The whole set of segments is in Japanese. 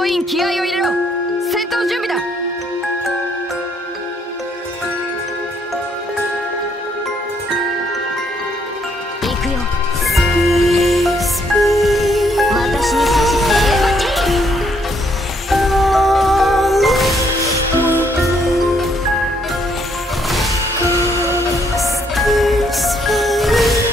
総員気合を入れろ。戦闘準備だ。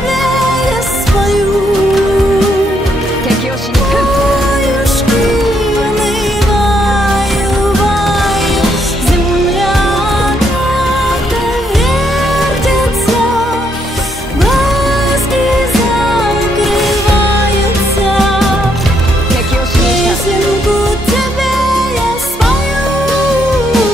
Yeah.